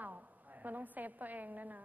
ล่า มันต้องเซฟตัวเองด้วยนะ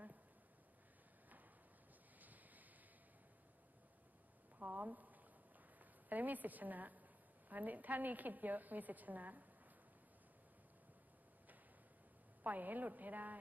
พร้อมจะได้มีสิทธิชนะอันนี้ถ้านี้คิดเยอะมีสิทธิชนะ ปล่อยให้หลุดให้ได้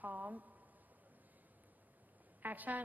พร้อม action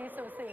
นี้สูสี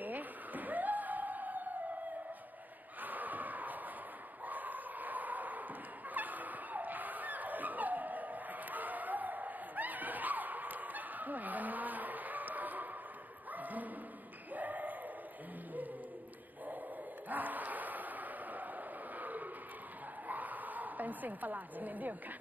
เหมือนกันมากเป็นสิ่งประหลาดชนิดเดียวกัน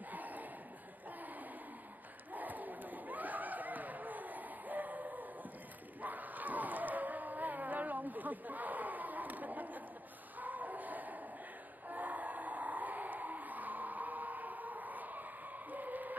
แล้วล้ม อั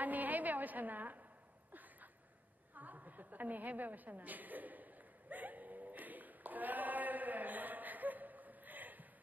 นนี้ให้เบลชนะ อันนี้ให้เบลชนะ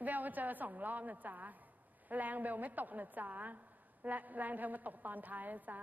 เบลเจอสองรอบนะจ๊ะ แรงเบลไม่ตกนะจ๊ะ และแรงเธอมาตกตอนท้ายนะจ๊ะ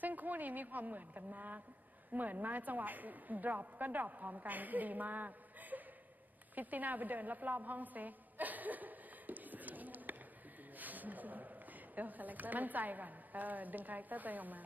ซึ่งคู่นี้มีความเหมือนกันมาก เหมือนมากจังหวะ drop ก็ drop พร้อมกันดีมากพิตินาไปเดินรอบๆห้องซิเดี๋ยวคาแรคเตอร์มั่นใจก่อนเออดึงคาแรคเตอร์ตัวเองออกมา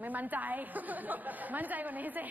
ไม่มั่นใจ มั่นใจกว่านี้สิ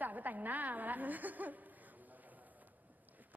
สาไปแต่งหน้ามาแล้ว